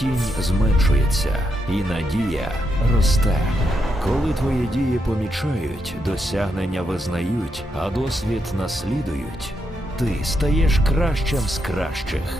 Тінь зменшується, і надія росте. Коли твої дії помічають, досягнення визнають, а досвід наслідують, ти стаєш кращим з кращих.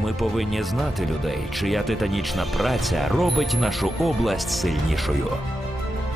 Ми повинні знати людей, чия титанічна праця робить нашу область сильнішою.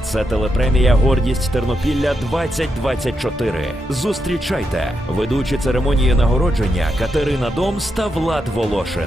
Це телепремія Гордість Тернопілля 2024. Зустрічайте ведучі церемонії нагородження Катерина Домс та Влад Волошин.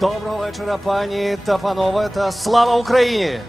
Доброго вечора, пані та панове, та слава Україні!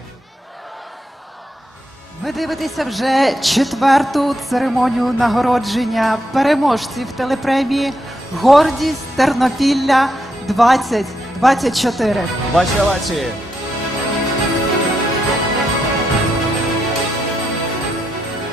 Ви дивитеся вже четверту церемонію нагородження переможців телепремії Гордість Тернопілля 2024. Ваші овації.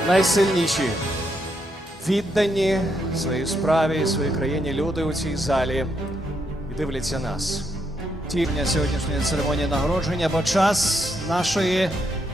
Найсильніші, віддані своїй справі, своїй країні люди у цій залі і дивляться нас. Тільня сьогоднішньої церемонії нагородження, бо час нашої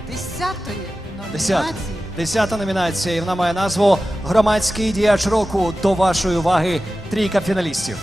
Десятої номінації. Десята номінація. І вона має назву Громадський діяч року. До вашої уваги трійка фіналістів.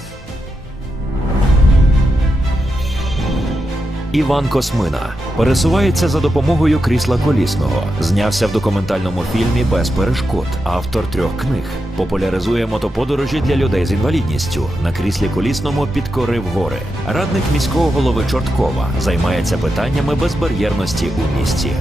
Іван Космина пересувається за допомогою крісла колісного. Знявся в документальному фільмі Без перешкод. Автор трьох книг. Популяризує мотоподорожі для людей з інвалідністю. На кріслі колісному підкорив гори. Радник міського голови Чорткова займається питаннями безбар'єрності у місті.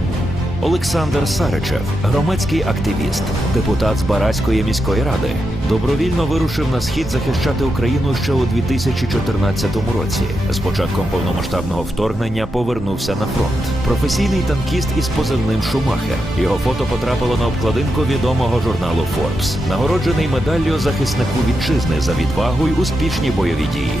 Олександр Саричев, громадський активіст, депутат з Барацької міської ради, добровільно вирушив на схід захищати Україну ще у 2014 році. З початком повномасштабного вторгнення повернувся на фронт. Професійний танкіст із позивним Шумахер. Його фото потрапило на обкладинку відомого журналу Forbes. Нагороджений медаллю захиснику вітчизни за відвагу й успішні бойові дії.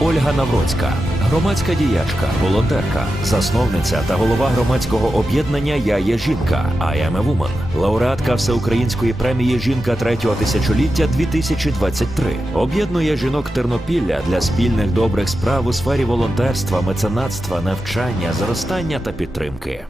Ольга Навроцька, громадська діячка, волонтерка, засновниця та голова громадського об'єднання Я є жінка I am a woman, лауреатка всеукраїнської премії Жінка третього тисячоліття 2023. Об'єднує жінок Тернопілля для спільних добрих справ у сфері волонтерства, меценатства, навчання, зростання та підтримки.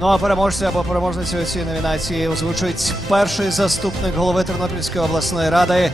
Ну а переможця або переможницю цієї номінації озвучують перший заступник голови Тернопільської обласної ради.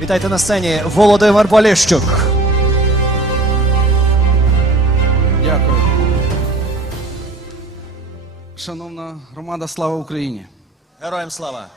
Вітайте на сцені Володимир Поліщук. Дякую. Шановна громада, слава Україні! Героям слава!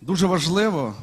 Дуже важливо,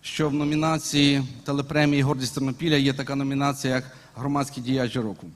що в номінації телепремії Гордість Тернопіля є така номінація, як громадський діяч року.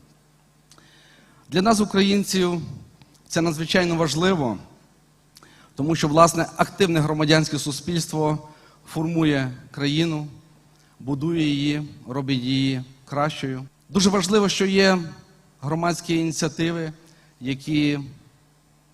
Для нас, українців, це надзвичайно важливо, тому що, власне, активне громадянське суспільство формує країну, будує її, робить її кращою. Дуже важливо, що є громадські ініціативи, які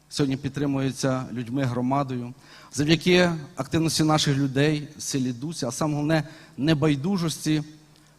сьогодні підтримуються людьми, громадою. Завдяки активності наших людей, силі дусі, а саме головне небайдужості,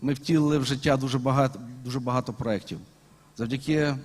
ми втілили в життя дуже багато, дуже багато проєктів. Завдяки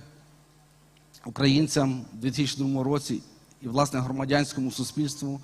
українцям у 2002 році і власне громадянському суспільству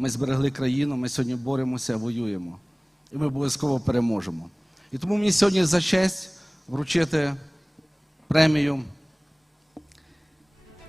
ми зберегли країну, ми сьогодні боремося, воюємо. І ми обов'язково переможемо. І тому мені сьогодні за честь вручити премію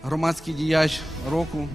громадський діяч року.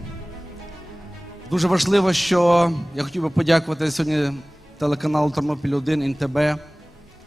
Дуже важливо, що я хотів би подякувати сьогодні телеканалу Тернопіль 1 ІНТБ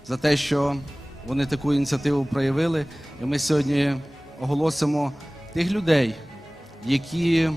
за те, що вони таку ініціативу проявили. І ми сьогодні оголосимо тих людей, які,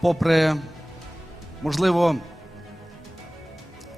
попри, можливо,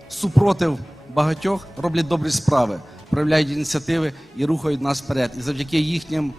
супротив багатьох, роблять добрі справи, проявляють ініціативи і рухають нас вперед. І завдяки їхнім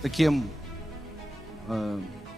таким е,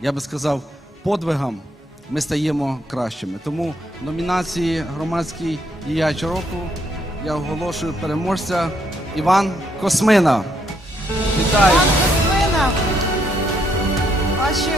я би сказав, подвигам ми стаємо кращими. Тому номінації Громадський діяч року я оголошую переможця Іван Космина. Вітаю! Пан Космина, ваші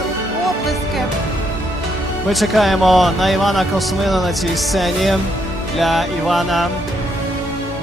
облиски. Ми чекаємо на Івана Космина на цій сцені. Для Івана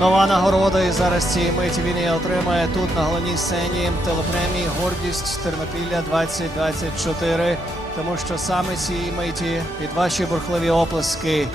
нова нагорода. І зараз цієї миті він її отримає тут на головній сцені телепремії Гордість Тернопілля 2024. Тому що саме цієї миті під ваші бурхливі оплески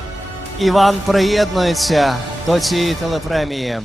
Іван приєднується до цієї телепремії.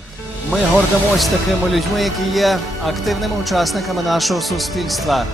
Ми гордимось такими людьми, які є активними учасниками нашого суспільства.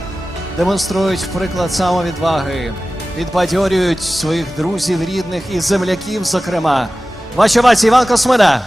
демонструють приклад самовідваги, підбадьорюють своїх друзів, рідних і земляків, зокрема. Ваші овації, Іван Космина.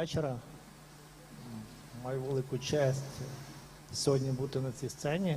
Вечора. Маю велику честь сьогодні бути на цій сцені.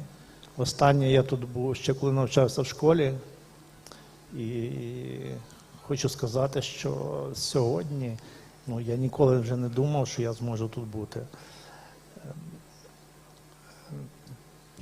Останнє я тут був ще коли навчався в школі. І хочу сказати, що сьогодні ну, я ніколи вже не думав, що я зможу тут бути.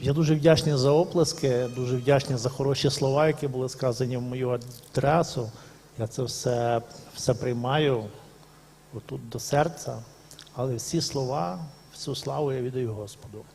Я дуже вдячний за оплески, дуже вдячний за хороші слова, які були сказані в мою адресу. Я це все, все приймаю отут до серця, але всі слова, всю славу я віддаю Господу.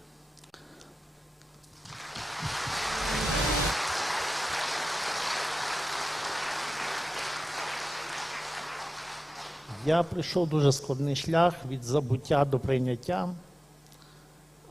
Я пройшов дуже складний шлях від забуття до прийняття,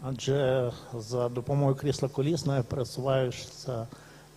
адже за допомогою крісла колісного я пересуваюся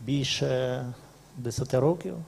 більше 10 років е,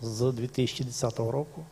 з 2010 року.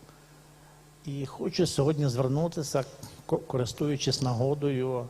І хочу сьогодні звернутися, користуючись нагодою,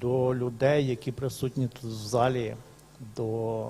до людей, які присутні тут в залі, до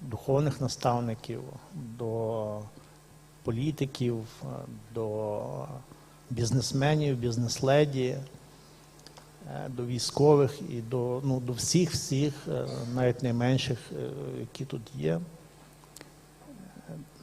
духовних наставників, до політиків, до бізнесменів, бізнес-леді, е, до військових і до, ну, до всіх, всіх, е, навіть найменших, е, які тут є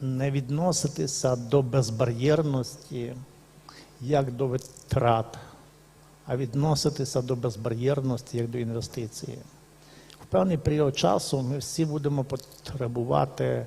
не відноситися до безбар'єрності як до витрат, а відноситися до безбар'єрності як до інвестиції. В певний період часу ми всі будемо потребувати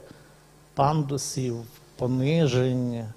пандусів, понижень, е,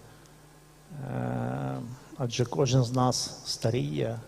адже кожен з нас старіє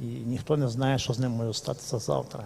і ніхто не знає, що з ним може статися завтра.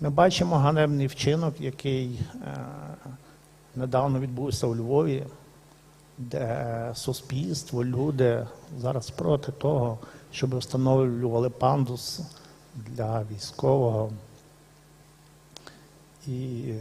Ми бачимо ганебний вчинок, який е, недавно відбувся у Львові, де суспільство, люди зараз проти того, щоб встановлювали пандус для військового. І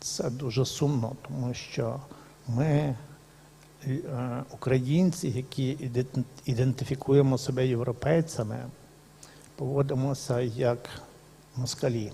це дуже сумно, тому що ми, е, українці, які ідентифікуємо себе європейцями, поводимося як москалі.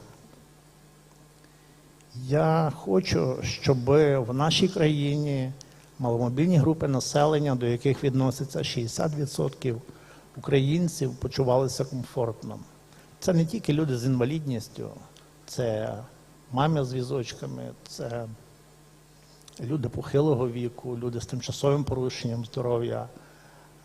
Я хочу, щоб в нашій країні маломобільні групи населення, до яких відноситься 60% українців, почувалися комфортно. Це не тільки люди з інвалідністю, це мами з візочками, це люди похилого віку, люди з тимчасовим порушенням здоров'я.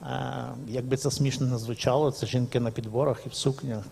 Е, Якби це смішно не звучало, це жінки на підборах і в сукнях.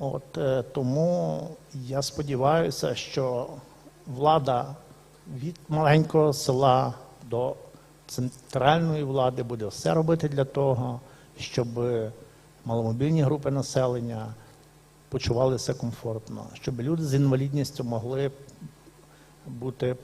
От е, тому я сподіваюся, що влада від маленького села до центральної влади буде все робити для того, щоб маломобільні групи населення почувалися комфортно, щоб люди з інвалідністю могли бути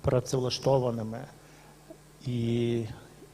працевлаштованими. І,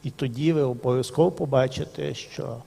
і тоді ви обов'язково побачите, що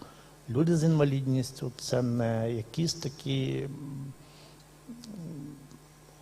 люди з інвалідністю це не якісь такі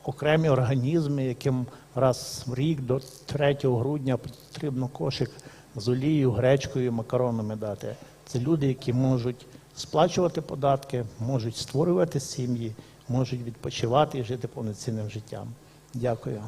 окремі організми, яким раз в рік до 3 грудня потрібно кошик з олією, гречкою, макаронами дати. Це люди, які можуть сплачувати податки, можуть створювати сім'ї, можуть відпочивати і жити повноцінним життям. Дякую.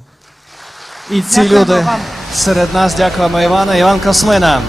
І ці Дякуємо люди вам. серед нас. Дякуємо, Івана. Іван Космина.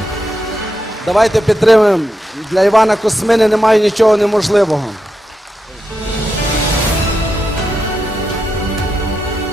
Давайте підтримуємо. Для Івана Космини немає нічого неможливого.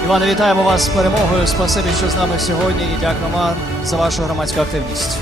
Іване, вітаємо вас з перемогою. Спасибі, що з нами сьогодні, і дякуємо вам за вашу громадську активність.